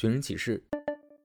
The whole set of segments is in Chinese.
寻人启事，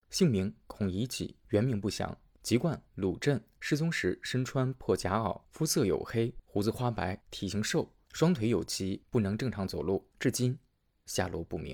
姓名孔乙己，原名不详，籍贯鲁镇。失踪时身穿破夹袄，肤色黝黑，胡子花白，体型瘦，双腿有疾，不能正常走路，至今下落不明。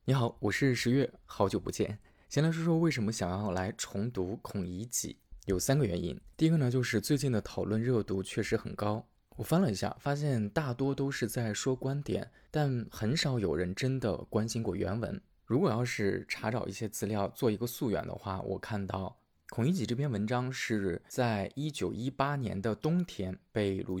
你好，我是十月，好久不见。先来说说为什么想要来重读孔乙己，有三个原因。第一个呢，就是最近的讨论热度确实很高。我翻了一下，发现大多都是在说观点，但很少有人真的关心过原文。如果要是查找一些资料做一个溯源的话，我看到孔乙己这篇文章是在一九一八年的冬天被鲁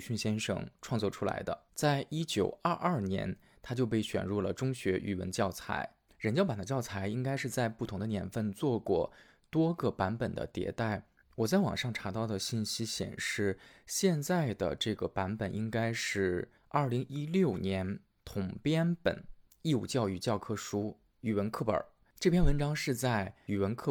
迅先生创作出来的，在一九二二年他就被选入了中学语文教材。人教版的教材应该是在不同的年份做过多个版本的迭代。我在网上查到的信息显示，现在的这个版本应该是二零一六年统编本义务教育教科书语文课本。这篇文章是在语文课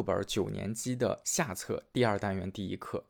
本九年级的下册第二单元第一课。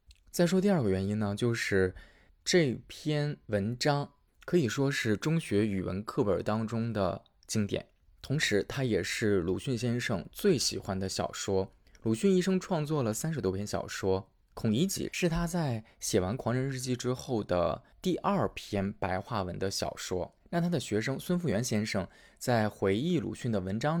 再说第二个原因呢，就是这篇文章可以说是中学语文课本当中的经典，同时它也是鲁迅先生最喜欢的小说。鲁迅一生创作了三十多篇小说，《孔乙己》是他在写完《狂人日记》之后的第二篇白话文的小说。让他的学生孙复元先生在回忆鲁迅的文章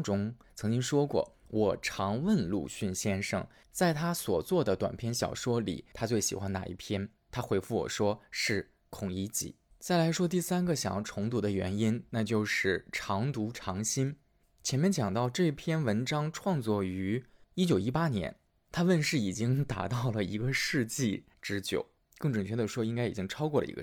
中曾经说过：“我常问鲁迅先生，在他所作的短篇小说里，他最喜欢哪一篇？他回复我说是《孔乙己》。”再来说第三个想要重读的原因，那就是常读常新。前面讲到这篇文章创作于。一九一八年，它问世已经达到了一个世纪之久，更准确的说，应该已经超过了一个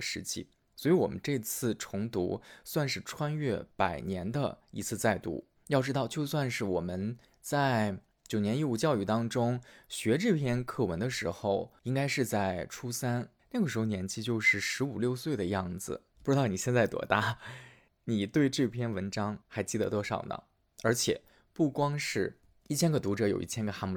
世纪。所以，我们这次重读算是穿越百年的一次再读。要知道，就算是我们在九年义务教育当中学这篇课文的时候，应该是在初三，那个时候年纪就是十五六岁的样子。不知道你现在多大？你对这篇文章还记得多少呢？而且，不光是。一千个读者有一千个哈姆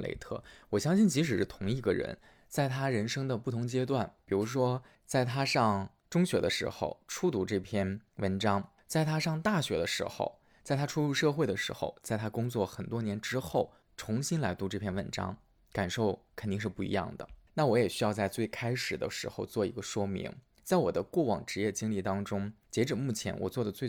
雷特。我相信，即使是同一个人，在他人生的不同阶段，比如说，在他上中学的时候初读这篇文章，在他上大学的时候，在他初入社会的时候，在他工作很多年之后重新来读这篇文章，感受肯定是不一样的。那我也需要在最开始的时候做一个说明。在我的过往职业经历当中，截止目前，我做的最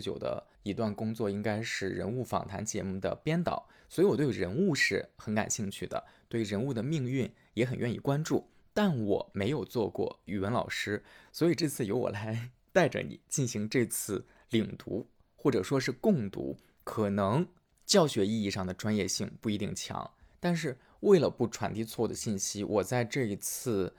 久的一段工作应该是人物访谈节目的编导，所以我对人物是很感兴趣的，对人物的命运也很愿意关注。但我没有做过语文老师，所以这次由我来 带着你进行这次领读，或者说是共读，可能教学意义上的专业性不一定强，但是为了不传递错误的信息，我在这一次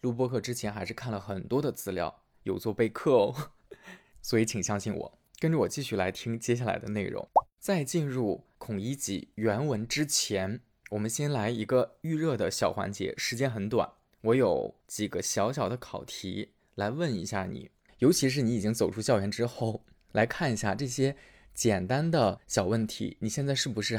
录播课之前还是看了很多的资料。有做备课哦，所以请相信我，跟着我继续来听接下来的内容。在进入孔乙己原文之前，我们先来一个预热的小环节，时间很短，我有几个小小的考题来问一下你，尤其是你已经走出校园之后，来看一下这些简单的小问题，你现在是不是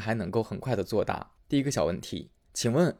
还能够很快的作答？第一个小问题，请问，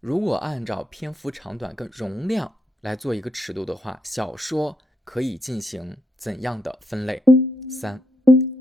如果按照篇幅长短跟容量。来做一个尺度的话，小说可以进行怎样的分类？三、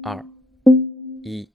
二、一，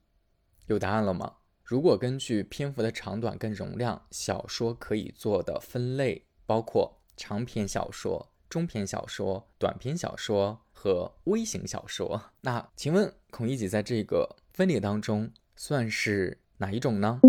有答案了吗？如果根据篇幅的长短跟容量，小说可以做的分类包括长篇小说、中篇小说、短篇小说和微型小说。那请问孔乙己在这个分类当中算是哪一种呢？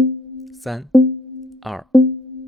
三、二、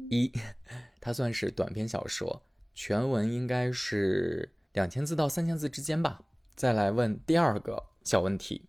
一，它算是短篇小说。全文应该是两千字到三千字之间吧。再来问第二个小问题，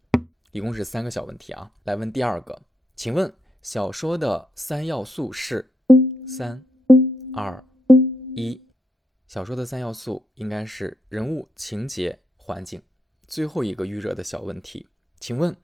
一共是三个小问题啊。来问第二个，请问小说的三要素是？三、二、一。小说的三要素应该是人物、情节、环境。最后一个预热的小问题，请问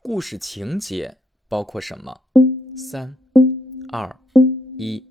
故事情节包括什么？三、二、一。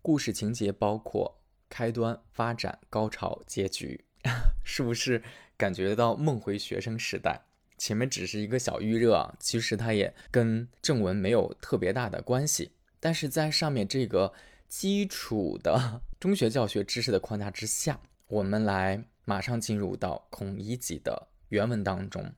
故事情节包括。开端、发展、高潮、结局，是不是感觉到梦回学生时代？前面只是一个小预热啊，其实它也跟正文没有特别大的关系。但是在上面这个基础的中学教学知识的框架之下，我们来马上进入到孔乙己的原文当中。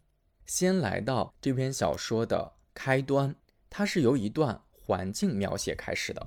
先来到这篇小说的开端，它是由一段环境描写开始的。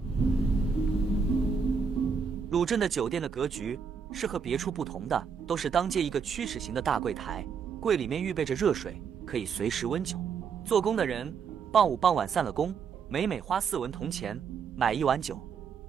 鲁镇的酒店的格局是和别处不同的，都是当街一个曲尺形的大柜台，柜里面预备着热水，可以随时温酒。做工的人傍午傍晚散了工，每每花四文铜钱买一碗酒，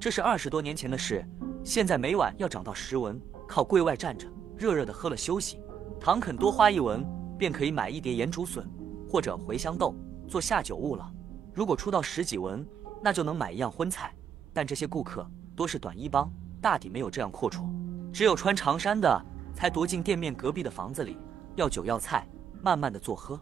这是二十多年前的事，现在每晚要涨到十文，靠柜外站着，热热的喝了休息。唐肯多花一文，便可以买一碟盐竹笋或者茴香豆做下酒物了。如果出到十几文，那就能买一样荤菜。但这些顾客多是短衣帮，大抵没有这样阔绰。只有穿长衫的才踱进店面隔壁的房子里，要酒要菜，慢慢的坐喝。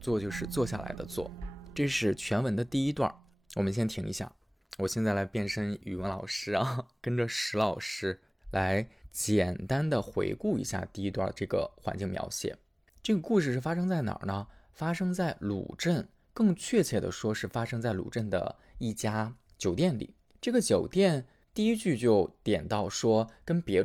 坐就是坐下来的坐。这是全文的第一段，我们先停一下。我现在来变身语文老师啊，跟着石老师来简单的回顾一下第一段这个环境描写。这个故事是发生在哪儿呢？发生在鲁镇。更确切的说，是发生在鲁镇的一家酒店里。这个酒店第一句就点到说，跟别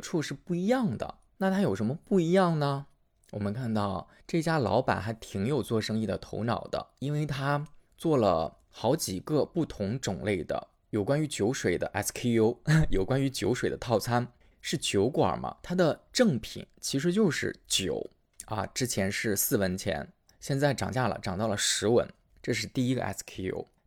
处是不一样的。那它有什么不一样呢？我们看到这家老板还挺有做生意的头脑的，因为他做了好几个不同种类的有关于酒水的 SKU，有关于酒水的套餐。是酒馆嘛？它的正品其实就是酒啊。之前是四文钱，现在涨价了，涨到了十文。这是第一个 SKU，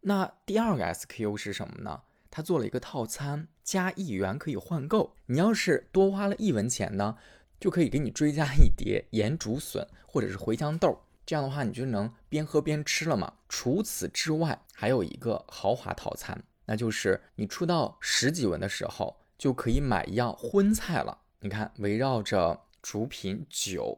那第二个 SKU 是什么呢？它做了一个套餐，加一元可以换购。你要是多花了一文钱呢，就可以给你追加一碟盐竹笋或者是茴香豆。这样的话，你就能边喝边吃了嘛。除此之外，还有一个豪华套餐，那就是你出到十几文的时候，就可以买一样荤菜了。你看，围绕着。主品酒，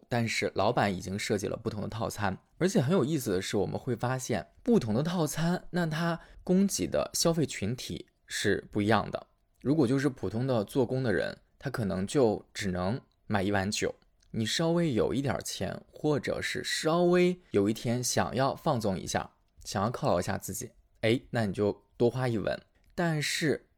但是老板已经设计了不同的套餐，而且很有意思的是，我们会发现不同的套餐，那它供给的消费群体是不一样的。如果就是普通的做工的人，他可能就只能买一碗酒。你稍微有一点钱，或者是稍微有一天想要放纵一下，想要犒劳一下自己，哎，那你就多花一文。但是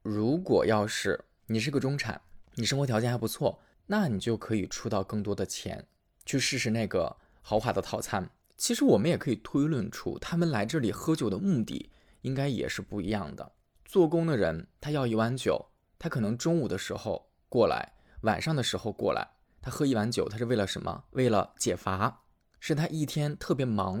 如果要是你是个中产，你生活条件还不错。那你就可以出到更多的钱，去试试那个豪华的套餐。其实我们也可以推论出，他们来这里喝酒的目的应该也是不一样的。做工的人他要一碗酒，他可能中午的时候过来，晚上的时候过来，他喝一碗酒，他是为了什么？为了解乏，是他一天特别忙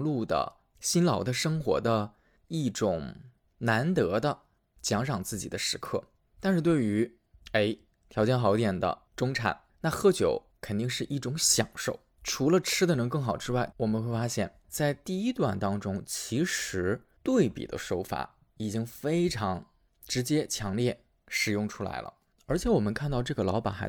碌的、辛劳的生活的一种难得的奖赏自己的时刻。但是对于哎条件好一点的中产，那喝酒肯定是一种享受，除了吃的能更好之外，我们会发现，在第一段当中，其实对比的手法已经非常直接、强烈使用出来了。而且我们看到这个老板还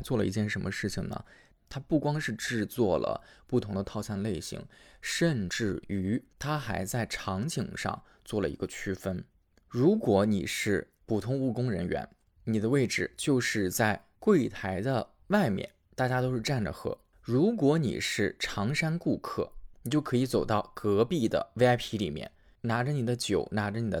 做了一件什么事情呢？他不光是制作了不同的套餐类型，甚至于他还在场景上做了一个区分。如果你是普通务工人员，你的位置就是在柜台的外面。大家都是站着喝。如果你是长衫顾客，你就可以走到隔壁的 VIP 里面，拿着你的酒，拿着你的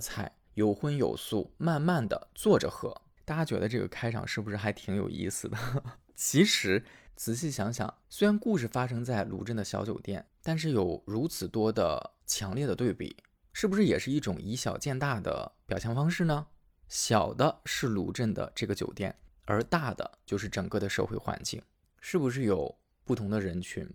菜，有荤有素，慢慢的坐着喝。大家觉得这个开场是不是还挺有意思的？其实仔细想想，虽然故事发生在鲁镇的小酒店，但是有如此多的强烈的对比，是不是也是一种以小见大的表现方式呢？小的是鲁镇的这个酒店，而大的就是整个的社会环境。是不是有不同的人群、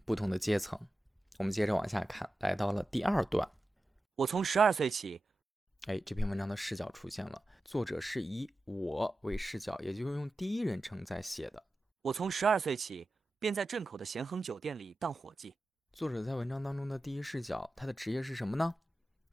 不同的阶层？我们接着往下看，来到了第二段。我从十二岁起，哎，这篇文章的视角出现了，作者是以我为视角，也就是用第一人称在写的。我从十二岁起，便在镇口的咸亨酒店里当伙计。作者在文章当中的第一视角，他的职业是什么呢？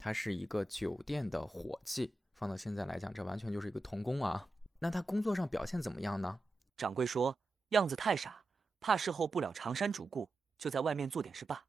他是一个酒店的伙计。放到现在来讲，这完全就是一个童工啊。那他工作上表现怎么样呢？掌柜说，样子太傻。怕事后不了长衫主顾，就在外面做点事罢。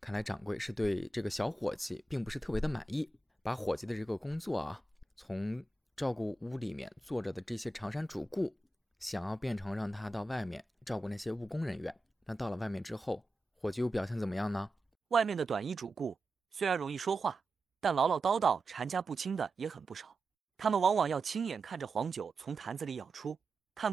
看来掌柜是对这个小伙计并不是特别的满意，把伙计的这个工作啊，从照顾屋里面坐着的这些长衫主顾，想要变成让他到外面照顾那些务工人员。那到了外面之后，伙计又表现怎么样呢？外面的短衣主顾虽然容易说话，但唠唠叨叨、缠家不清的也很不少。他们往往要亲眼看着黄酒从坛子里舀出，看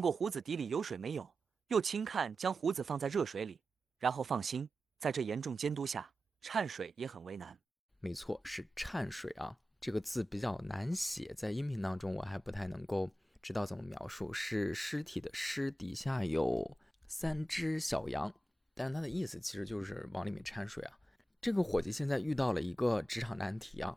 过胡子底里有水没有。又轻看将胡子放在热水里，然后放心，在这严重监督下，掺水也很为难。没错，是掺水啊。这个字比较难写，在音频当中我还不太能够知道怎么描述。是尸体的尸底下有三只小羊，但是它的意思其实就是往里面掺水啊。这个伙计现在遇到了一个职场难题啊，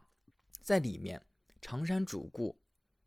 在里面长衫主顾，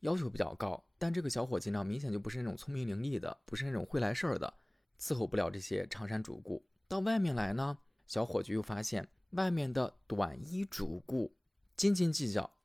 要求比较高，但这个小伙计呢，明显就不是那种聪明伶俐的，不是那种会来事儿的，伺候不了这些长衫主顾。到外面来呢，小伙计又发现外面的短衣主顾斤斤计较，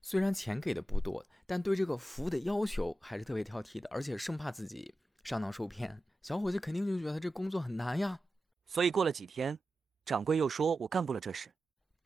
虽然钱给的不多，但对这个服务的要求还是特别挑剔的，而且生怕自己上当受骗。小伙计肯定就觉得这工作很难呀。所以过了几天。掌柜又说：“我干不了这事。”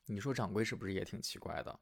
你说掌柜是不是也挺奇怪的？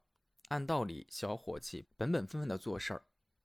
按道理，小伙计本本分分的做事儿，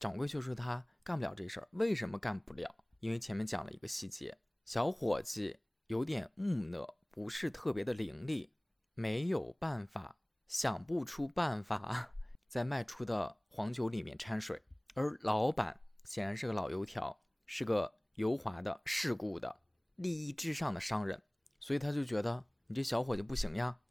掌柜却说他干不了这事儿。为什么干不了？因为前面讲了一个细节：小伙计有点木讷，不是特别的伶俐，没有办法，想不出办法在卖出的黄酒里面掺水。而老板显然是个老油条，是个油滑的、世故的、利益至上的商人，所以他就觉得。你这小伙计不行呀！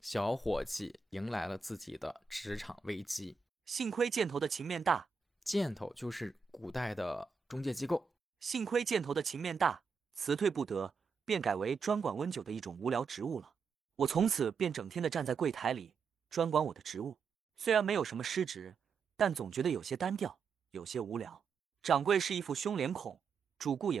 小伙计迎来了自己的职场危机。幸亏箭头的情面大，箭头就是古代的中介机构。幸亏箭头的情面大，辞退不得，便改为专管温酒的一种无聊职务了。我从此便整天的站在柜台里，专管我的职务。虽然没有什么失职，但总觉得有些单调，有些无聊。掌柜是一副凶脸孔，主顾也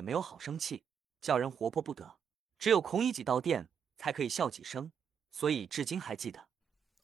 没有好生气，叫人活泼不得。只有孔乙己到店。才可以笑几声，所以至今还记得。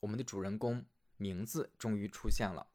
我们的主人公名字终于出现了。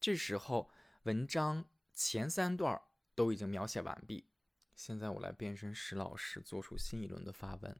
这时候文章前三段都已经描写完毕。现在我来变身石老师，做出新一轮的发问。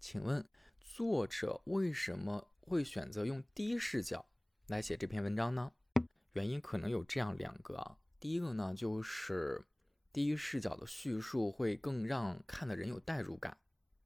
请问作者为什么会选择用第一视角来写这篇文章呢？原因可能有这样两个啊。第一个呢，就是第一视角的叙述会更让看的人有代入感，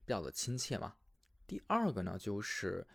比较的亲切嘛。第二个呢，就是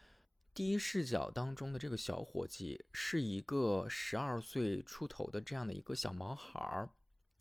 第一视角当中的这个小伙计是一个十二岁出头的这样的一个小毛孩儿。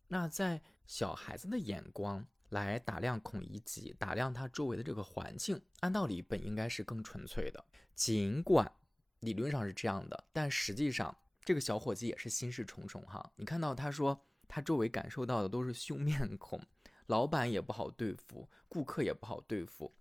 那在小孩子的眼光来打量孔乙己，打量他周围的这个环境，按道理本应该是更纯粹的。尽管理论上是这样的，但实际上这个小伙计也是心事重重哈。你看到他说他周围感受到的都是凶面孔，老板也不好对付，顾客也不好对付。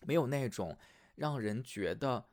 没有那种让人觉得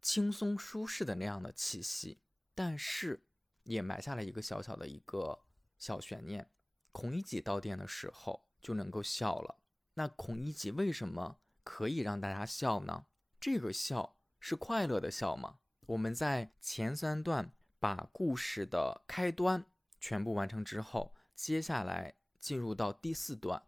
轻松舒适的那样的气息，但是也埋下了一个小小的一个小悬念。孔乙己到店的时候就能够笑了，那孔乙己为什么可以让大家笑呢？这个笑是快乐的笑吗？我们在前三段把故事的开端全部完成之后，接下来进入到第四段，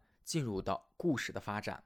进入到故事的发展。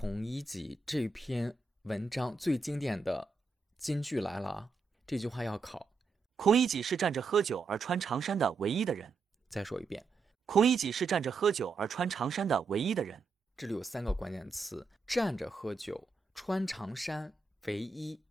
孔乙己这篇文章最经典的金句来了啊！这句话要考。孔乙己是站着喝酒而穿长衫的唯一的人。再说一遍，孔乙己是站着喝酒而穿长衫的唯一的人。这里有三个关键词：站着喝酒、穿长衫、唯一。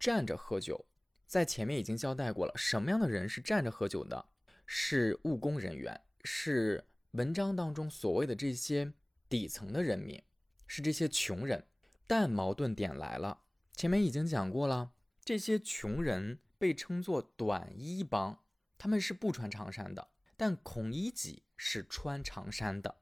站着喝酒，在前面已经交代过了，什么样的人是站着喝酒的？是务工人员，是文章当中所谓的这些底层的人民。是这些穷人，但矛盾点来了。前面已经讲过了，这些穷人被称作短衣帮，他们是不穿长衫的。但孔乙己是穿长衫的，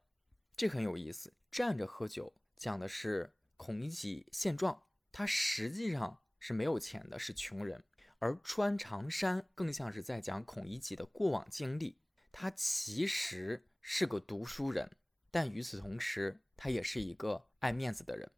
这很有意思。站着喝酒讲的是孔乙己现状，他实际上是没有钱的，是穷人；而穿长衫更像是在讲孔乙己的过往经历，他其实是个读书人。但与此同时，他也是一个爱面子的人。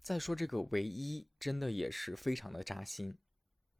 再说这个唯一，真的也是非常的扎心。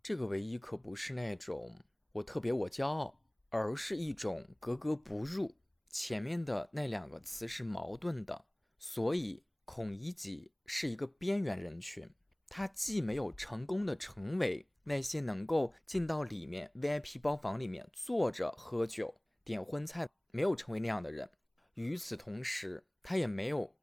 这个唯一可不是那种我特别我骄傲，而是一种格格不入。前面的那两个词是矛盾的，所以孔乙己是一个边缘人群。他既没有成功的成为那些能够进到里面 VIP 包房里面坐着喝酒点荤菜，没有成为那样的人。与此同时，他也没有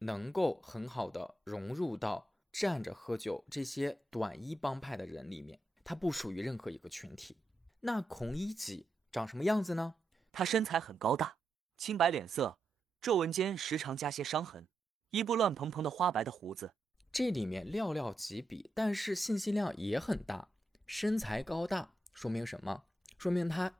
能够很好的融入到站着喝酒这些短衣帮派的人里面，他不属于任何一个群体。那孔乙己长什么样子呢？他身材很高大，清白脸色，皱纹间时常加些伤痕，一部乱蓬蓬的花白的胡子。这里面寥寥几笔，但是信息量也很大。身材高大，说明什么？说明他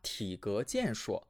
体格健硕。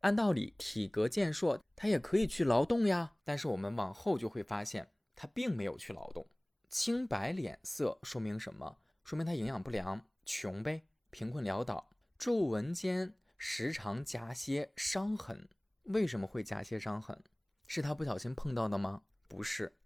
按道理，体格健硕，他也可以去劳动呀。但是我们往后就会发现，他并没有去劳动。青白脸色说明什么？说明他营养不良，穷呗，贫困潦倒。皱纹间时常夹些伤痕，为什么会夹些伤痕？是他不小心碰到的吗？不是，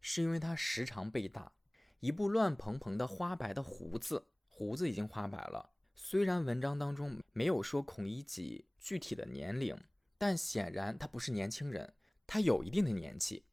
是因为他时常被打。一部乱蓬蓬的花白的胡子，胡子已经花白了。虽然文章当中没有说孔乙己具体的年龄，但显然他不是年轻人，他有一定的年纪。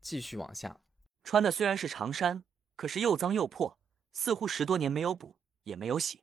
继续往下，穿的虽然是长衫，可是又脏又破，似乎十多年没有补也没有洗。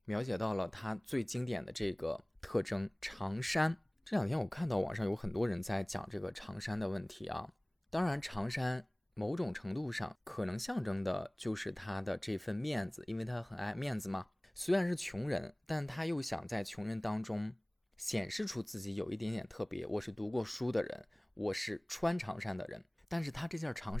描写到了他最经典的这个特征——长衫。这两天我看到网上有很多人在讲这个长衫的问题啊。当然，长衫某种程度上可能象征的就是他的这份面子，因为他很爱面子嘛。虽然是穷人，但他又想在穷人当中显示出自己有一点点特别。我是读过书的人，我是穿长衫的人。但是他这件长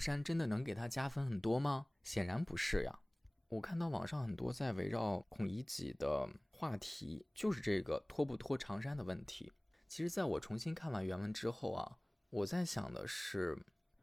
衫真的能给他加分很多吗？显然不是呀。我看到网上很多在围绕孔乙己的话题，就是这个脱不脱长衫的问题。其实，在我重新看完原文之后啊，我在想的是，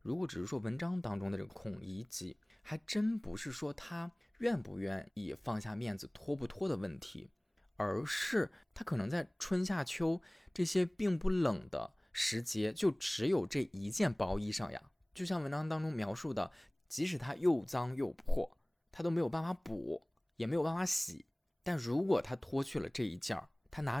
如果只是说文章当中的这个孔乙己。还真不是说他愿不愿意放下面子脱不脱的问题，而是他可能在春夏秋这些并不冷的时节，就只有这一件薄衣裳呀。就像文章当中描述的，即使它又脏又破，他都没有办法补，也没有办法洗。但如果他脱去了这一件儿，他拿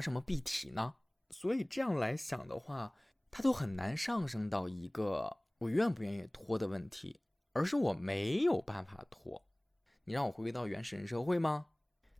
什么蔽体呢？所以这样来想的话，他都很难上升到一个我愿不愿意脱的问题。而是我没有办法脱，你让我回归到原始人社会吗？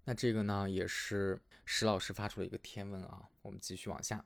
那这个呢，也是石老师发出了一个天问啊。我们继续往下，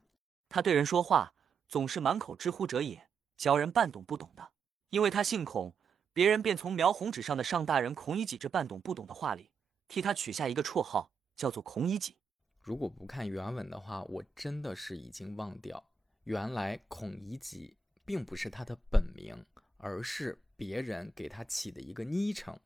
他对人说话总是满口知乎者也，教人半懂不懂的。因为他姓孔，别人便从描红纸上的上大人孔乙己这半懂不懂的话里，替他取下一个绰号，叫做孔乙己。如果不看原文的话，我真的是已经忘掉，原来孔乙己并不是他的本名，而是。别人给他起的一个昵称，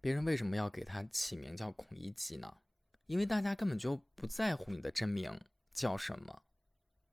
别人为什么要给他起名叫孔乙己呢？因为大家根本就不在乎你的真名叫什么。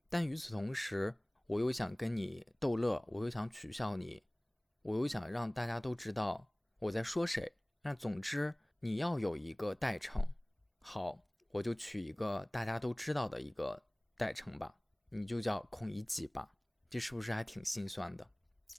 但与此同时，我又想跟你逗乐，我又想取笑你，我又想让大家都知道我在说谁。那总之你要有一个代称，好，我就取一个大家都知道的一个代称吧，你就叫孔乙己吧。这是不是还挺心酸的？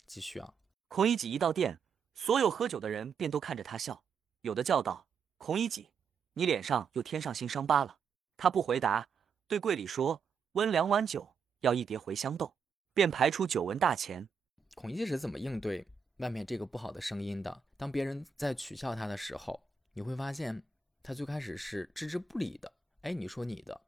继续啊。孔乙己一到店，所有喝酒的人便都看着他笑，有的叫道：“孔乙己，你脸上又添上新伤疤了。”他不回答，对柜里说：“温两碗酒，要一碟茴香豆。”便排出酒文大钱。孔乙己是怎么应对外面这个不好的声音的？当别人在取笑他的时候，你会发现他最开始是置之不理的。哎，你说你的，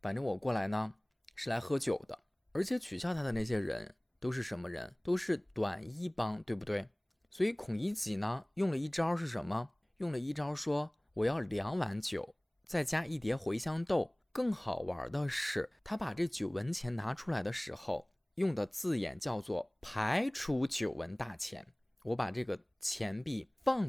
反正我过来呢是来喝酒的，而且取笑他的那些人。都是什么人？都是短衣帮，对不对？所以孔乙己呢，用了一招是什么？用了一招说我要两碗酒，再加一碟茴香豆。更好玩的是，他把这九文钱拿出来的时候，用的字眼叫做排除九文大钱。我把这个钱币放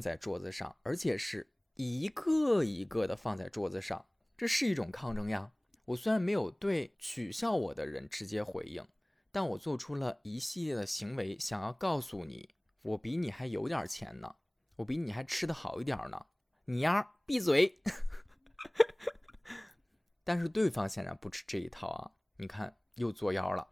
在桌子上，而且是一个一个的放在桌子上，这是一种抗争呀。我虽然没有对取笑我的人直接回应。但我做出了一系列的行为，想要告诉你，我比你还有点钱呢，我比你还吃的好一点呢。你丫闭嘴！但是对方显然不吃这一套啊！你看，又作妖了。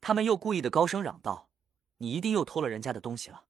他们又故意的高声嚷道：“你一定又偷了人家的东西了。”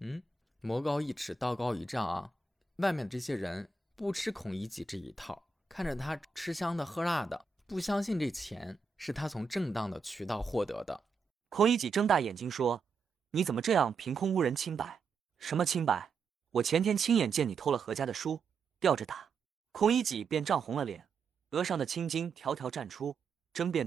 嗯，魔高一尺，道高一丈啊！外面这些人不吃孔乙己这一套，看着他吃香的喝辣的，不相信这钱是他从正当的渠道获得的。孔乙己睁大眼睛说：“你怎么这样凭空污人清白？什么清白？我前天亲眼见你偷了何家的书，吊着打。”孔乙己便涨红了脸，额上的青筋条条绽出，争辩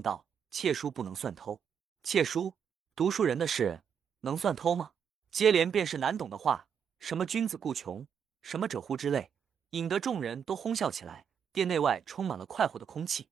道：“窃书不能算偷，窃书，读书人的事能算偷吗？”接连便是难懂的话，什么君子固穷，什么者乎之类，引得众人都哄笑起来，店内外充满了快活的空气。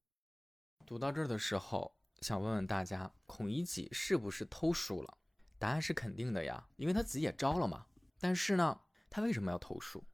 读到这儿的时候。想问问大家，孔乙己是不是偷书了？答案是肯定的呀，因为他自己也招了嘛。但是呢，他为什么要偷书？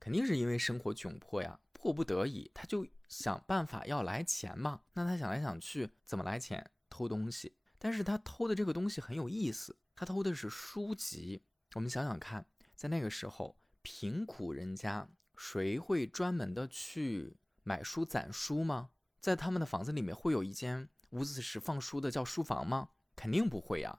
肯定是因为生活窘迫呀，迫不得已，他就想办法要来钱嘛。那他想来想去，怎么来钱？偷东西。但是他偷的这个东西很有意思，他偷的是书籍。我们想想看，在那个时候，贫苦人家谁会专门的去买书攒书吗？在他们的房子里面会有一间无子时放书的叫书房吗？肯定不会呀。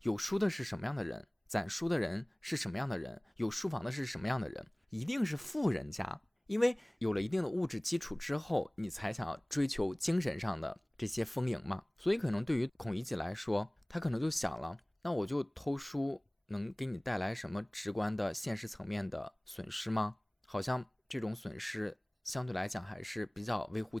有书的是什么样的人？攒书的人是什么样的人？有书房的是什么样的人？一定是富人家，因为有了一定的物质基础之后，你才想要追求精神上的这些丰盈嘛。所以，可能对于孔乙己来说，他可能就想了：那我就偷书，能给你带来什么直观的现实层面的损失吗？好像这种损失相对来讲还是比较微乎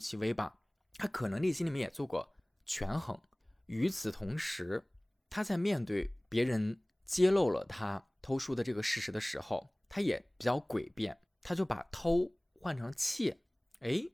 其微吧。他可能内心里面也做过权衡。与此同时，他在面对别人。揭露了他偷书的这个事实的时候，他也比较诡辩，他就把偷换成窃，哎，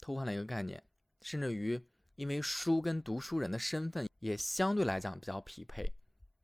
偷换了一个概念，甚至于因为书跟读书人的身份也相对来讲比较匹配，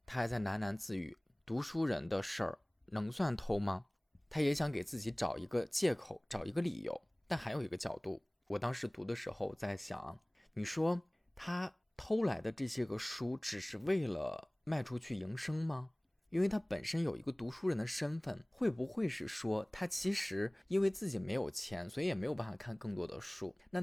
他还在喃喃自语：读书人的事儿能算偷吗？他也想给自己找一个借口，找一个理由。但还有一个角度，我当时读的时候在想，你说他偷来的这些个书，只是为了。卖出去营生吗？因为他本身有一个读书人的身份，会不会是说他其实因为自己没有钱，所以也没有办法看更多的书？那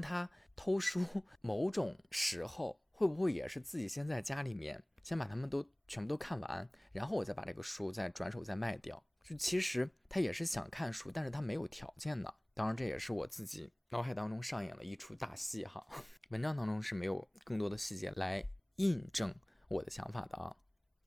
他偷书，某种时候会不会也是自己先在家里面先把他们都全部都看完，然后我再把这个书再转手再卖掉？就其实他也是想看书，但是他没有条件的。当然，这也是我自己脑海当中上演了一出大戏哈。文章当中是没有更多的细节来印证我的想法的啊。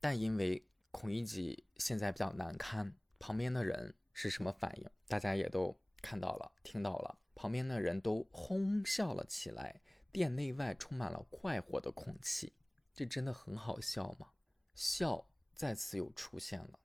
但因为孔乙己现在比较难堪，旁边的人是什么反应？大家也都看到了、听到了，旁边的人都哄笑了起来，店内外充满了快活的空气。这真的很好笑吗？笑再次又出现了。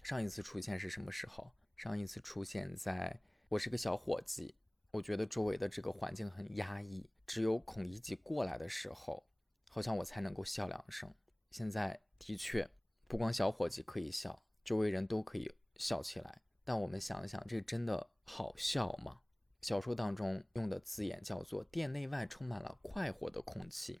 上一次出现是什么时候？上一次出现在我是个小伙计，我觉得周围的这个环境很压抑，只有孔乙己过来的时候，好像我才能够笑两声。现在。的确，不光小伙计可以笑，周围人都可以笑起来。但我们想一想，这真的好笑吗？小说当中用的字眼叫做“店内外充满了快活的空气”，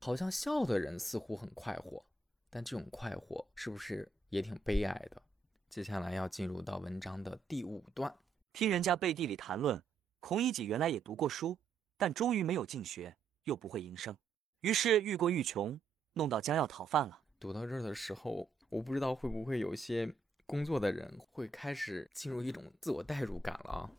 好像笑的人似乎很快活，但这种快活是不是也挺悲哀的？接下来要进入到文章的第五段，听人家背地里谈论，孔乙己原来也读过书，但终于没有进学，又不会营生，于是愈过愈穷，弄到将要讨饭了。读到这儿的时候，我不知道会不会有一些工作的人会开始进入一种自我代入感了啊。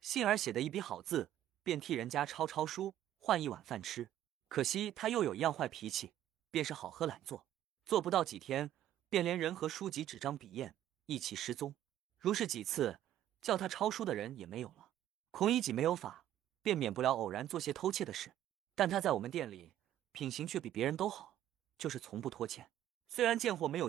幸而写的一笔好字，便替人家抄抄书，换一碗饭吃。可惜他又有一样坏脾气，便是好喝懒做，做不到几天，便连人和书籍、纸张、笔砚一起失踪。如是几次，叫他抄书的人也没有了。孔乙己没有法，便免不了偶然做些偷窃的事。但他在我们店里品行却比别人都好，就是从不拖欠。虽然贱货没有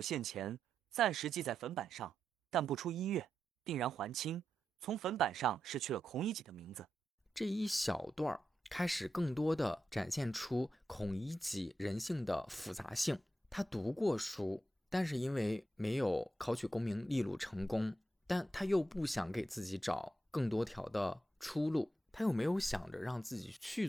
现钱，暂时记在粉板上，但不出一月，定然还清。从粉板上失去了孔乙己的名字。这一小段开始更多的展现出孔乙己人性的复杂性。他读过书，但是因为没有考取功名利禄成功，但他又不想给自己找更多条的出路，他又没有想着让自己去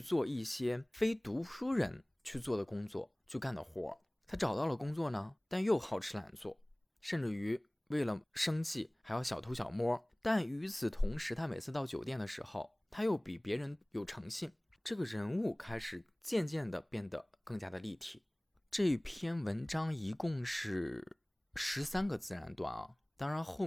做一些非读书人去做的工作，去干的活儿。他找到了工作呢，但又好吃懒做，甚至于为了生计还要小偷小摸。但与此同时，他每次到酒店的时候，他又比别人有诚信。这个人物开始渐渐的变得更加的立体。这篇文章一共是十三个自然段啊，当然后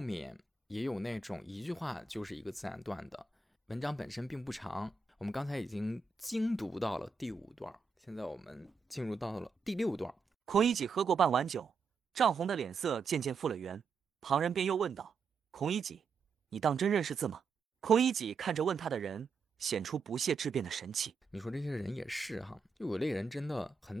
面也有那种一句话就是一个自然段的。文章本身并不长，我们刚才已经精读到了第五段，现在我们进入到了第六段。孔乙己喝过半碗酒，涨红的脸色渐渐复了原。旁人便又问道：“孔乙己，你当真认识字吗？”孔乙己看着问他的人，显出不屑质辩的神气。你说这些人也是哈，就有类人真的很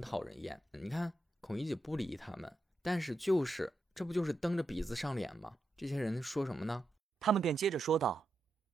讨人厌。你看孔乙己不理他们，但是就是这不就是蹬着鼻子上脸吗？这些人说什么呢？他们便接着说道：“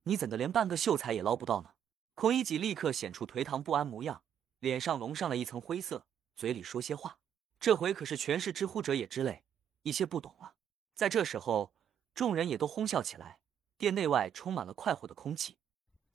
你怎的连半个秀才也捞不到呢？”孔乙己立刻显出颓唐不安模样，脸上笼上了一层灰色，嘴里说些话。这回可是全是知乎者也之类，一些不懂了。在这时候，众人也都哄笑起来，店内外充满了快活的空气。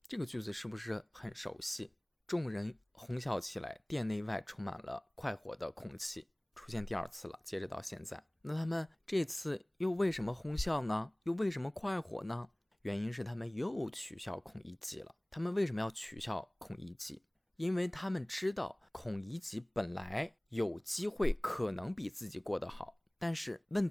这个句子是不是很熟悉？众人哄笑起来，店内外充满了快活的空气。出现第二次了，接着到现在，那他们这次又为什么哄笑呢？又为什么快活呢？原因是他们又取笑孔乙己了。他们为什么要取笑孔乙己？因为他们知道孔乙己本来有机会可能比自己过得好，但是问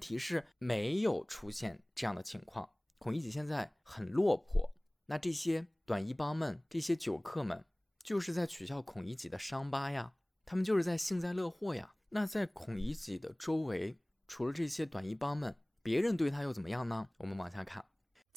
题是没有出现这样的情况。孔乙己现在很落魄，那这些短衣帮们、这些酒客们，就是在取笑孔乙己的伤疤呀，他们就是在幸灾乐祸呀。那在孔乙己的周围，除了这些短衣帮们，别人对他又怎么样呢？我们往下看，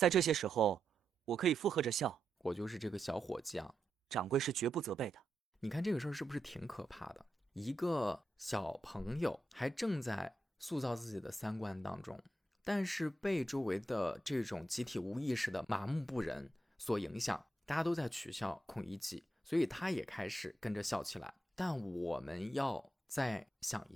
在这些时候，我可以附和着笑，我就是这个小伙计啊。掌柜是绝不责备的。你看这个事儿是不是挺可怕的？一个小朋友还正在塑造自己的三观当中，但是被周围的这种集体无意识的麻木不仁所影响，大家都在取笑孔乙己，所以他也开始跟着笑起来。但我们要。再想一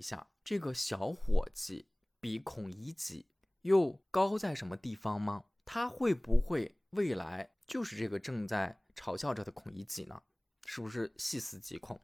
下，这个小伙计比孔乙己又高在什么地方吗？他会不会未来就是这个正在嘲笑着的孔乙己呢？是不是细思极恐？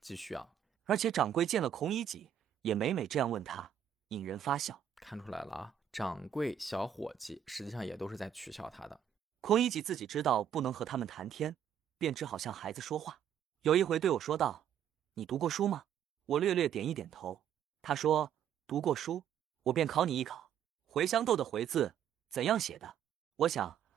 继续啊！而且掌柜见了孔乙己，也每每这样问他，引人发笑。看出来了啊！掌柜、小伙计实际上也都是在取笑他的。孔乙己自己知道不能和他们谈天，便只好向孩子说话。有一回对我说道：“你读过书吗？”我略略点一点头。他说：“读过书，我便考你一考。茴香豆的茴字怎样写的？”我想，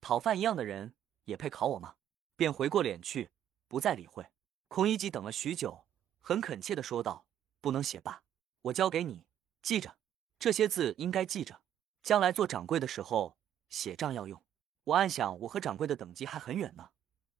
讨饭一样的人也配考我吗？便回过脸去，不再理会。孔乙己等了许久，很恳切的说道：“不能写罢，我交给你，记着。这些字应该记着，将来做掌柜的时候写账要用。”我暗想，我和掌柜的等级还很远呢，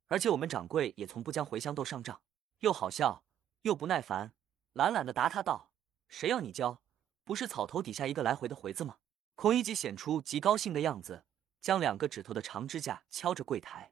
而且我们掌柜也从不将茴香豆上账，又好笑又不耐烦。懒懒的答他道：“谁要你教？不是草头底下一个来回的回字吗？”孔乙己显出极高兴的样子，将两个指头的长指甲敲着柜台，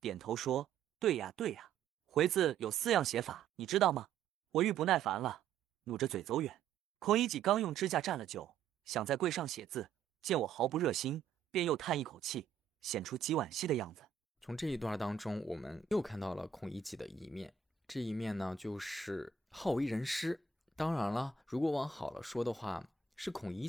点头说：“对呀，对呀，回字有四样写法，你知道吗？”我愈不耐烦了，努着嘴走远。孔乙己刚用指甲蘸了酒，想在柜上写字，见我毫不热心，便又叹一口气，显出极惋惜的样子。从这一段当中，我们又看到了孔乙己的一面。这一面呢，就是好为人师。当然了，如果往好了说的话，是孔乙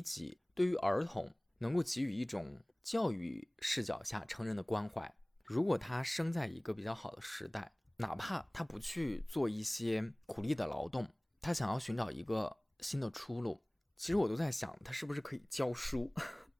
己对于儿童能够给予一种教育视角下成人的关怀。如果他生在一个比较好的时代，哪怕他不去做一些苦力的劳动，他想要寻找一个新的出路，其实我都在想，他是不是可以教书？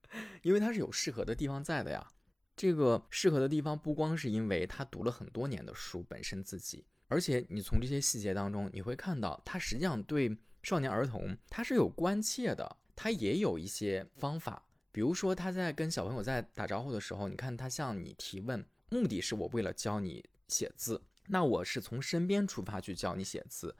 因为他是有适合的地方在的呀。这个适合的地方不光是因为他读了很多年的书本身自己。而且你从这些细节当中，你会看到他实际上对少年儿童他是有关切的，他也有一些方法。比如说他在跟小朋友在打招呼的时候，你看他向你提问，目的是我为了教你写字，那我是从身边出发去教你写字，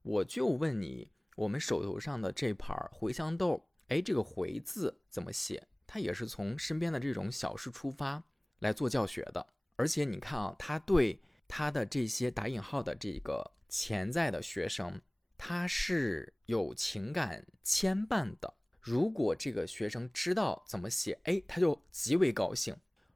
我就问你，我们手头上的这盘茴香豆，哎，这个茴字怎么写？他也是从身边的这种小事出发来做教学的。而且你看啊，他对。他的这些打引号的这个潜在的学生，他是有情感牵绊的。如果这个学生知道怎么写，哎，他就极为高兴；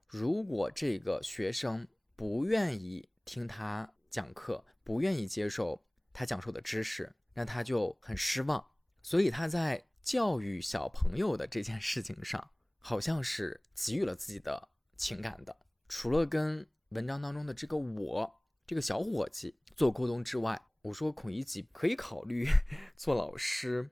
如果这个学生不愿意听他讲课，不愿意接受他讲授的知识，那他就很失望。所以他在教育小朋友的这件事情上，好像是给予了自己的情感的，除了跟。文章当中的这个我，这个小伙计做沟通之外，我说孔乙己可以考虑 做老师，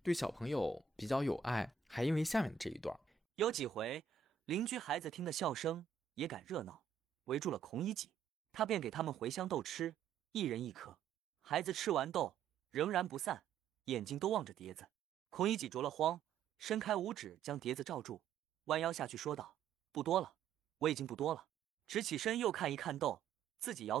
对小朋友比较有爱，还因为下面这一段，有几回邻居孩子听的笑声也赶热闹，围住了孔乙己，他便给他们茴香豆吃，一人一颗。孩子吃完豆仍然不散，眼睛都望着碟子。孔乙己着了慌，伸开五指将碟子罩住，弯腰下去说道：“不多了，我已经不多了。”直起身又看一看豆，自己摇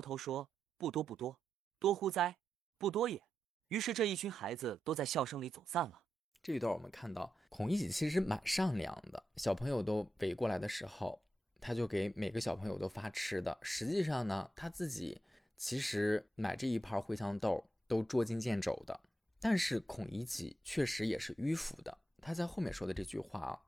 头说：“不多不多，多乎哉？不多也。”于是这一群孩子都在笑声里走散了。这一段我们看到孔乙己其实蛮善良的，小朋友都围过来的时候，他就给每个小朋友都发吃的。实际上呢，他自己其实买这一盘茴香豆都捉襟见肘的。但是孔乙己确实也是迂腐的，他在后面说的这句话啊：“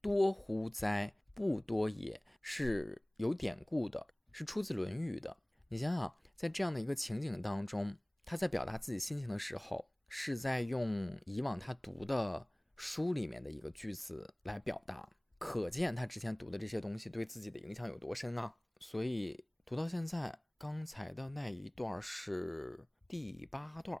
多乎哉？”不多也是有典故的，是出自《论语》的。你想想，在这样的一个情景当中，他在表达自己心情的时候，是在用以往他读的书里面的一个句子来表达，可见他之前读的这些东西对自己的影响有多深啊！所以读到现在，刚才的那一段是第八段，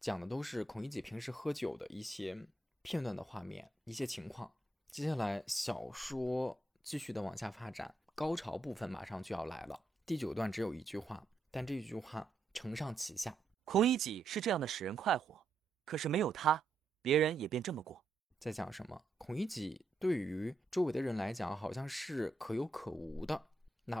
讲的都是孔乙己平时喝酒的一些片段的画面、一些情况。接下来小说继续的往下发展，高潮部分马上就要来了。第九段只有一句话，但这一句话承上启下。孔乙己是这样的使人快活，可是没有他，别人也便这么过。在讲什么？孔乙己对于周围的人来讲，好像是可有可无的。哪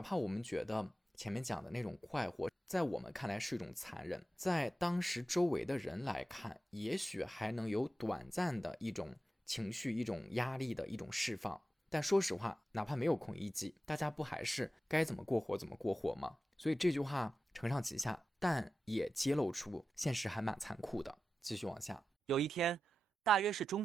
怕我们觉得前面讲的那种快活，在我们看来是一种残忍，在当时周围的人来看，也许还能有短暂的一种情绪、一种压力的一种释放。但说实话，哪怕没有孔乙己，大家不还是该怎么过活怎么过活吗？所以这句话承上启下，但也揭露出现实还蛮残酷的。继续往下，有一天，大约是中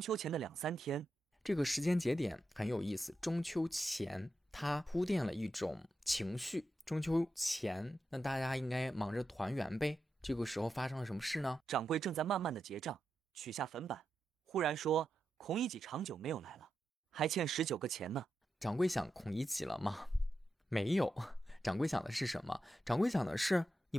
秋前的两三天，这个时间节点很有意思。中秋前，它铺垫了一种情绪。中秋前，那大家应该忙着团圆呗。这个时候发生了什么事呢？掌柜正在慢慢的结账，取下粉板，忽然说：“孔乙己长久没有来了。”还欠十九个钱呢。掌柜想孔乙己了吗？没有。掌柜想的是什么？掌柜想的是你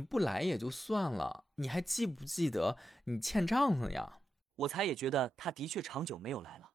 不来也就算了，你还记不记得你欠账了呀？我才也觉得他的确长久没有来了。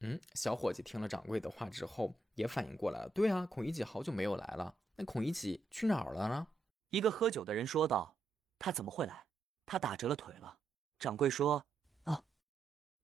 嗯，小伙计听了掌柜的话之后也反应过来了。对啊，孔乙己好久没有来了。那孔乙己去哪儿了呢？一个喝酒的人说道：“他怎么会来？他打折了腿了。”掌柜说：“啊，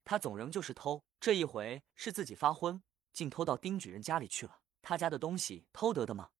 他总仍旧是偷。”这一回是自己发昏，竟偷到丁举人家里去了。他家的东西偷得的吗？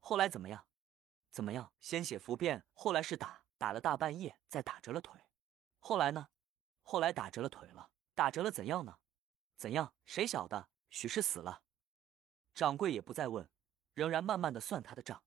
后来怎么样？怎么样？先写服辩，后来是打，打了大半夜，再打折了腿。后来呢？后来打折了腿了，打折了怎样呢？怎样？谁晓得？许是死了。掌柜也不再问，仍然慢慢的算他的账。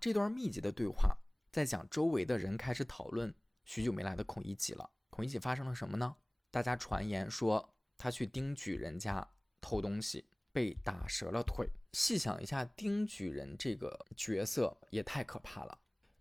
这段密集的对话在讲周围的人开始讨论许久没来的孔乙己了。孔乙己发生了什么呢？大家传言说。他去丁举人家偷东西，被打折了腿。细想一下，丁举人这个角色也太可怕了。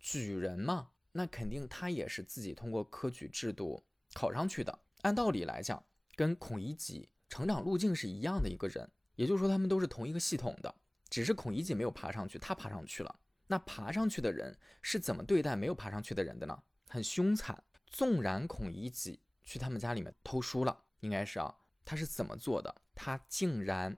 举人嘛，那肯定他也是自己通过科举制度考上去的。按道理来讲，跟孔乙己成长路径是一样的一个人，也就是说他们都是同一个系统的。只是孔乙己没有爬上去，他爬上去了。那爬上去的人是怎么对待没有爬上去的人的呢？很凶残。纵然孔乙己去他们家里面偷书了。应该是啊，他是怎么做的？他竟然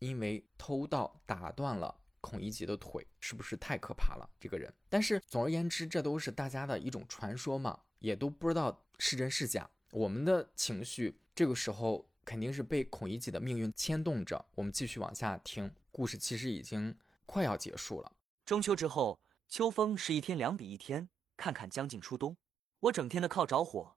因为偷盗打断了孔乙己的腿，是不是太可怕了？这个人。但是总而言之，这都是大家的一种传说嘛，也都不知道是真是假。我们的情绪这个时候肯定是被孔乙己的命运牵动着。我们继续往下听，故事其实已经快要结束了。中秋之后，秋风是一天凉比一天，看看将近初冬，我整天的靠着火，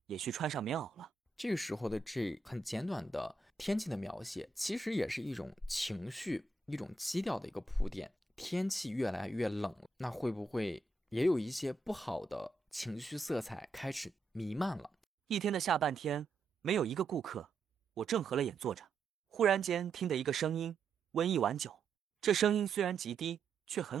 也需穿上棉袄了。这个时候的这很简短的天气的描写，其实也是一种情绪、一种基调的一个铺垫。天气越来越冷，那会不会也有一些不好的情绪色彩开始弥漫了？一天的下半天没有一个顾客，我正合了眼坐着，忽然间听得一个声音：“温一碗酒。”这声音虽然极低，却很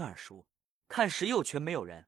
耳熟。看时又全没有人。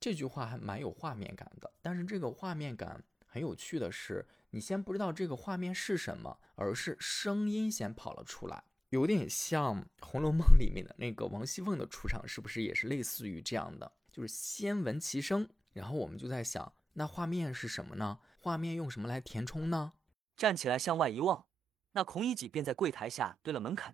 这句话还蛮有画面感的，但是这个画面感。很有趣的是，你先不知道这个画面是什么，而是声音先跑了出来，有点像《红楼梦》里面的那个王熙凤的出场，是不是也是类似于这样的？就是先闻其声，然后我们就在想，那画面是什么呢？画面用什么来填充呢？站起来向外一望，那孔乙己便在柜台下对了门槛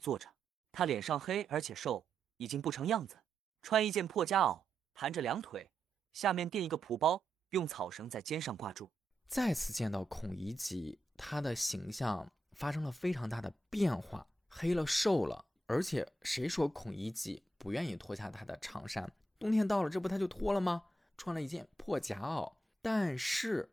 坐着，他脸上黑而且瘦，已经不成样子，穿一件破夹袄，盘着两腿，下面垫一个蒲包，用草绳在肩上挂住。再次见到孔乙己，他的形象发生了非常大的变化，黑了瘦了。而且谁说孔乙己不愿意脱下他的长衫？冬天到了，这不他就脱了吗？穿了一件破夹袄，但是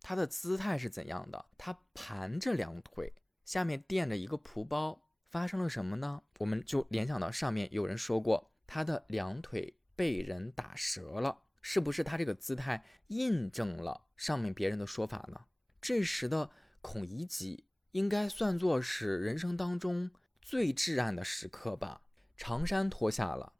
他的姿态是怎样的？他盘着两腿，下面垫着一个蒲包，发生了什么呢？我们就联想到上面有人说过，他的两腿被人打折了。是不是他这个姿态印证了上面别人的说法呢？这时的孔乙己应该算作是人生当中最至暗的时刻吧？长衫脱下了，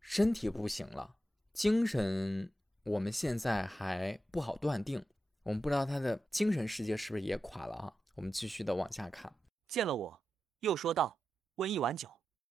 身体不行了，精神我们现在还不好断定，我们不知道他的精神世界是不是也垮了啊？我们继续的往下看。见了我，又说道：“温一碗酒。”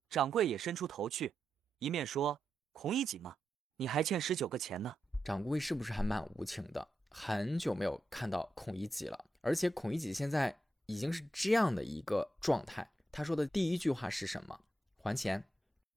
掌柜也伸出头去，一面说：“孔乙己嘛，你还欠十九个钱呢。”掌柜是不是还蛮无情的？很久没有看到孔乙己了，而且孔乙己现在已经是这样的一个状态。他说的第一句话是什么？还钱。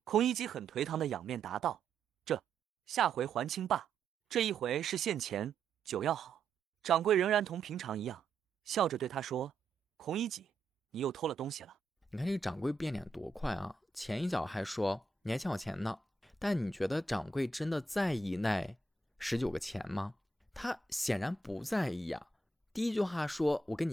孔乙己很颓唐的仰面答道：“这下回还清罢。这一回是现钱，酒要好。”掌柜仍然同平常一样，笑着对他说：“孔乙己，你又偷了东西了。”你看这个掌柜变脸多快啊！前一脚还说你还欠我钱呢，但你觉得掌柜真的在意那十九个钱吗？他显然不在意啊。第一句话说我跟你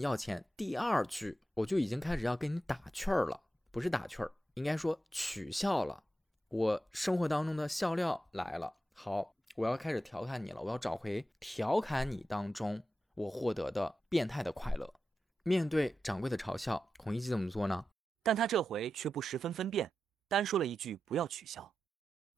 要钱，第二句我就已经开始要跟你打趣儿了，不是打趣儿，应该说取笑了。我生活当中的笑料来了，好，我要开始调侃你了，我要找回调侃你当中我获得的变态的快乐。面对掌柜的嘲笑，孔乙己怎么做呢？但他这回却不十分分辨，单说了一句：“不要取消，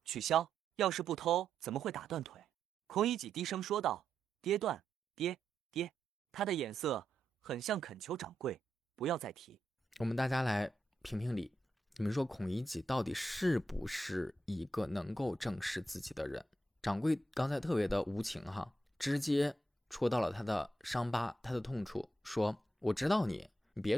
取消。要是不偷，怎么会打断腿？”孔乙己低声说道：“跌断，跌跌。”他的眼色很像恳求掌柜不要再提。我们大家来评评理，你们说孔乙己到底是不是一个能够正视自己的人？掌柜刚才特别的无情哈，直接戳到了他的伤疤，他的痛处，说：“我知道你，你别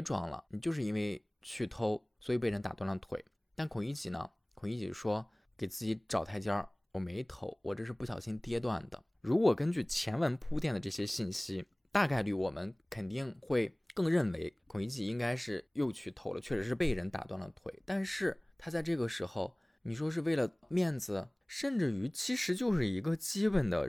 装了，你就是因为。”去偷，所以被人打断了腿。但孔乙己呢？孔乙己说给自己找台阶儿，我没偷，我这是不小心跌断的。如果根据前文铺垫的这些信息，大概率我们肯定会更认为孔乙己应该是又去偷了，确实是被人打断了腿。但是他在这个时候，你说是为了面子，甚至于其实就是一个基本的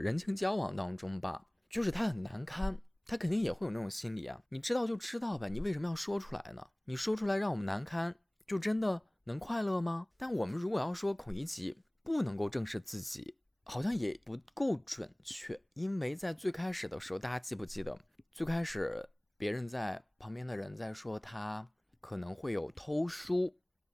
人情交往当中吧，就是他很难堪。他肯定也会有那种心理啊，你知道就知道呗，你为什么要说出来呢？你说出来让我们难堪，就真的能快乐吗？但我们如果要说孔乙己不能够正视自己，好像也不够准确，因为在最开始的时候，大家记不记得最开始别人在旁边的人在说他可能会有偷书，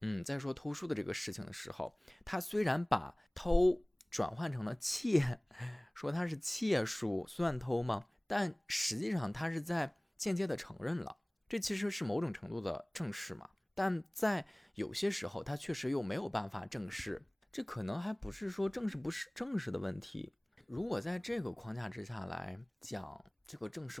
嗯，在说偷书的这个事情的时候，他虽然把偷转换成了窃，说他是窃书，算偷吗？但实际上，他是在间接的承认了，这其实是某种程度的正视嘛。但在有些时候，他确实又没有办法正视，这可能还不是说正视不是正视的问题。如果在这个框架之下来讲这个正视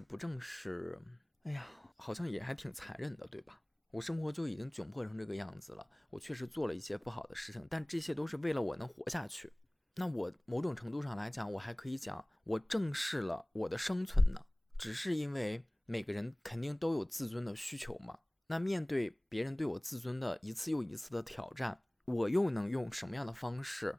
不正视，哎呀，好像也还挺残忍的，对吧？我生活就已经窘迫成这个样子了，我确实做了一些不好的事情，但这些都是为了我能活下去。那我某种程度上来讲，我还可以讲，我正视了我的生存呢。只是因为每个人肯定都有自尊的需求嘛。那面对别人对我自尊的一次又一次的挑战，我又能用什么样的方式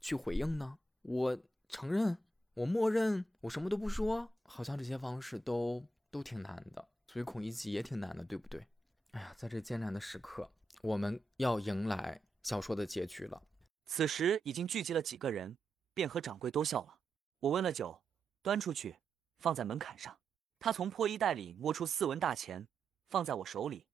去回应呢？我承认，我默认，我什么都不说，好像这些方式都都挺难的。所以孔乙己也挺难的，对不对？哎呀，在这艰难的时刻，我们要迎来小说的结局了。此时已经聚集了几个人。便和掌柜都笑了。我温了酒，端出去，放在门槛上。他从破衣袋里摸出四文大钱，放在我手里。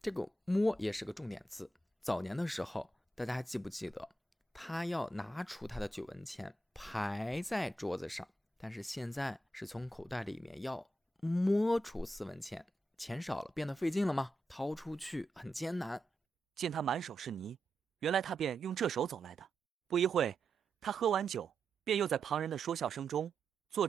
这个摸也是个重点字。早年的时候，大家还记不记得，他要拿出他的九文钱排在桌子上，但是现在是从口袋里面要摸出四文钱，钱少了，变得费劲了吗？掏出去很艰难。见他满手是泥，原来他便用这手走来的。不一会，他喝完酒。便又在旁人的说笑声中坐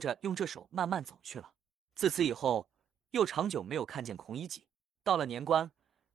着，用这手慢慢走去了。自此以后，又长久没有看见孔乙己。到了年关，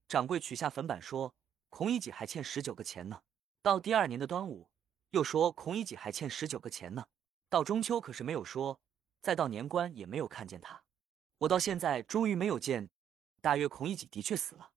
掌柜取下粉板说：“孔乙己还欠十九个钱呢。”到第二年的端午，又说孔乙己还欠十九个钱呢。到中秋可是没有说，再到年关也没有看见他。我到现在终于没有见，大约孔乙己的确死了。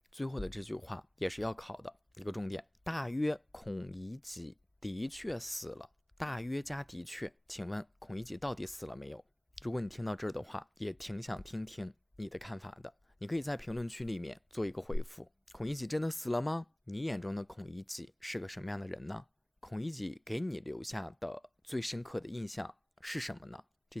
最后的这句话也是要考的一个重点：大约孔乙己的确死了。大约加的确，请问孔乙己到底死了没有？如果你听到这儿的话，也挺想听听你的看法的。你可以在评论区里面做一个回复：孔乙己真的死了吗？你眼中的孔乙己是个什么样的人呢？孔乙己给你留下的最深刻的印象是什么呢？这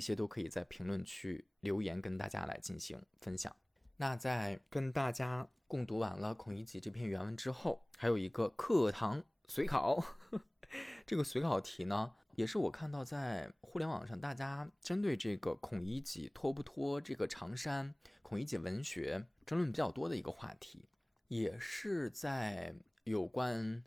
些都可以在评论区留言跟大家来进行分享。那在跟大家共读完了孔乙己这篇原文之后，还有一个课堂随考。这个随考题呢，也是我看到在互联网上大家针对这个孔乙己脱不脱这个长衫、孔乙己文学争论比较多的一个话题，也是在有关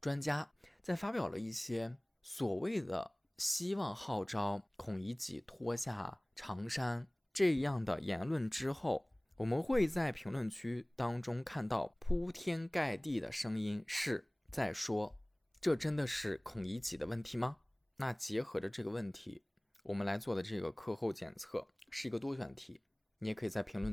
专家在发表了一些所谓的希望号召孔乙己脱下长衫这样的言论之后，我们会在评论区当中看到铺天盖地的声音是在说，这真的是孔乙己的问题吗？那结合着这个问题，我们来做的这个课后检测是一个多选题，你也可以在评论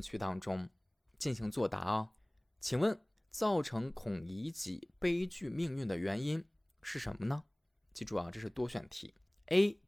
区当中进行作答啊。请问，造成孔乙己悲剧命运的原因是什么呢？记住啊，这是多选题。A，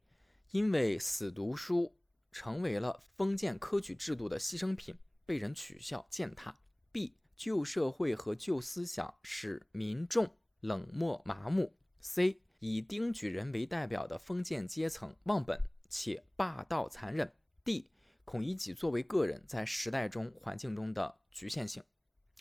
因为死读书成为了封建科举制度的牺牲品，被人取笑践踏。B，旧社会和旧思想使民众冷漠麻木。C。以丁举人为代表的封建阶层忘本且霸道残忍。D. 孔乙己作为个人在时代中环境中的局限性。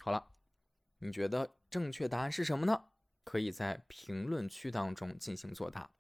好了，你觉得正确答案是什么呢？可以在评论区当中进行作答。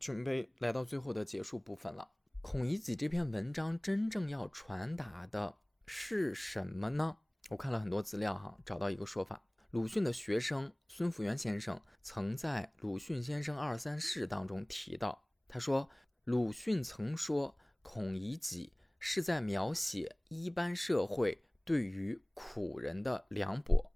准备来到最后的结束部分了。孔乙己这篇文章真正要传达的是什么呢？我看了很多资料哈，找到一个说法。鲁迅的学生孙辅元先生曾在《鲁迅先生二三事》当中提到，他说：“鲁迅曾说，孔乙己是在描写一般社会对于苦人的凉薄。”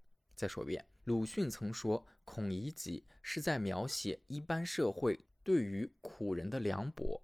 再说一遍，鲁迅曾说，孔乙己是在描写一般社会对于苦人的凉薄。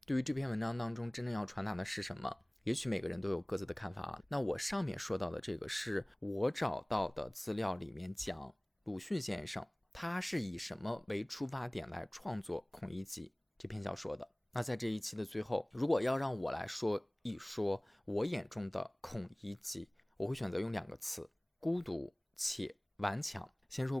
对于这篇文章当中真正要传达的是什么？也许每个人都有各自的看法啊。那我上面说到的这个是我找到的资料里面讲鲁迅先生他是以什么为出发点来创作《孔乙己》这篇小说的。那在这一期的最后，如果要让我来说一说我眼中的孔乙己，我会选择用两个词：孤独且顽强。先说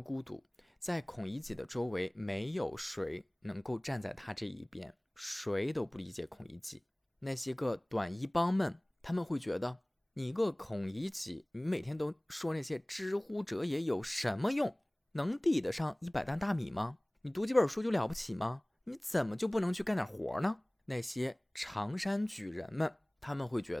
孤独，在孔乙己的周围，没有谁能够站在他这一边，谁都不理解孔乙己。那些个短衣帮们，他们会觉得你个孔乙己，你每天都说那些知乎者也有什么用？能抵得上一百担大米吗？你读几本书就了不起吗？你怎么就不能去干点活呢？那些长衫举人们，他们会觉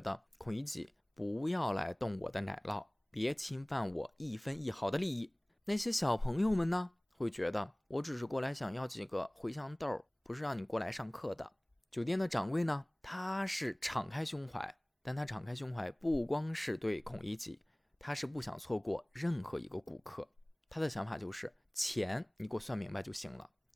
得孔乙己不要来动我的奶酪，别侵犯我一分一毫的利益。那些小朋友们呢，会觉得我只是过来想要几个茴香豆，不是让你过来上课的。酒店的掌柜呢，他是敞开胸怀，但他敞开胸怀不光是对孔乙己，他是不想错过任何一个顾客。他的想法就是钱你给我算明白就行了，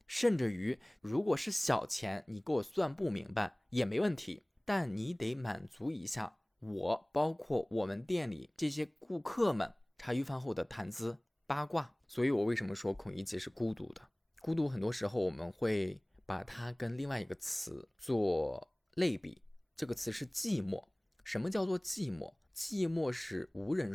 甚至于如果是小钱你给我算不明白也没问题，但你得满足一下我，包括我们店里这些顾客们茶余饭后的谈资八卦。所以我为什么说孔乙己是孤独的？孤独很多时候我们会。把它跟另外一个词做类比，这个词是寂寞。什么叫做寂寞？寂寞是无人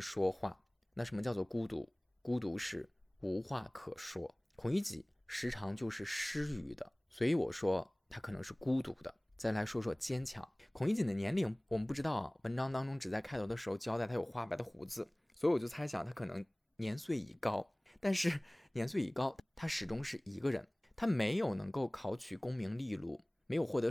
说话。那什么叫做孤独？孤独是无话可说。孔乙己时常就是失语的，所以我说他可能是孤独的。再来说说坚强。孔乙己的年龄我们不知道啊，文章当中只在开头的时候交代他有花白的胡子，所以我就猜想他可能年岁已高。但是年岁已高，他始终是一个人。他没有能够考取功名利禄，没有获得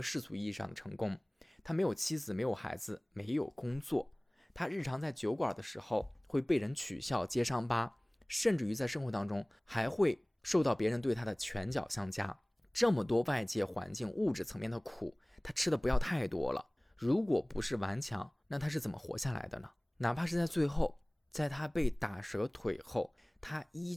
世俗意义上的成功。他没有妻子，没有孩子，没有工作。他日常在酒馆的时候会被人取笑、揭伤疤，甚至于在生活当中还会受到别人对他的拳脚相加。这么多外界环境、物质层面的苦，他吃的不要太多了。如果不是顽强，那他是怎么活下来的呢？哪怕是在最后，在他被打折腿后，他依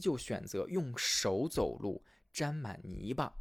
旧选择用手走路。沾满泥巴，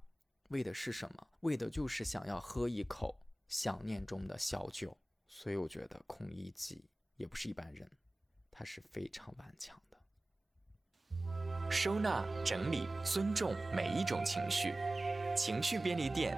为的是什么？为的就是想要喝一口想念中的小酒。所以我觉得孔乙己也不是一般人，他是非常顽强的。收纳、整理、尊重每一种情绪，情绪便利店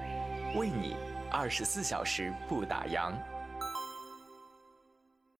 为你二十四小时不打烊。